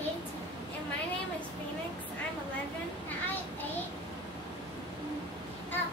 Peyton. And my name is Phoenix. I'm 11. And I'm eight. Mm, Uh,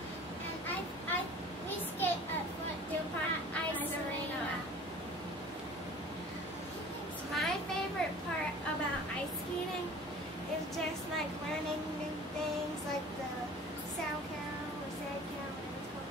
and I, I, we skate at Fort DuPont Ice Arena. My favorite part about ice skating is just like learning new things, like the sound count or sad count. whatever it's called.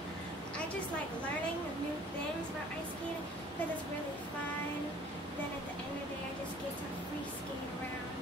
I just like learning new things about ice skating because it's really fun. Then at the end of the day, I just get to free skate around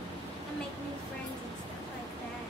and make new friends and stuff like that.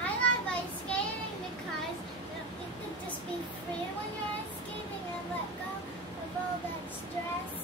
I like ice skating because you could just be free when you're ice skating and let go of all that stress.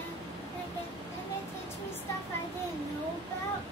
And, and, it, and it teach me stuff I didn't know about.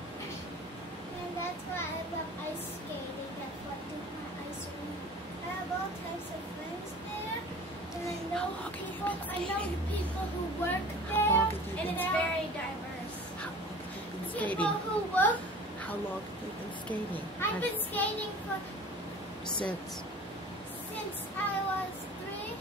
And that's why I love ice skating at Fort DuPont Ice Arena. I have all types of friends there. And I know long have you people, I know people who work there. long have you And it's very diverse. How long have you been People skating? who work. How long have you been skating? I've been skating for Since. since I was three.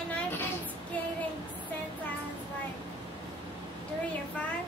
And I've been skating since I was like three or five.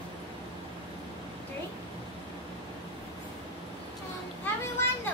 Three? And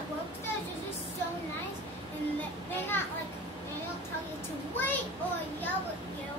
everyone that works there is just so nice, and they- they're not like they don't tell you to wait or yell at you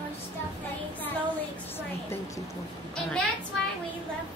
or stuff They like that. slowly explain. Thank you for And that's why we love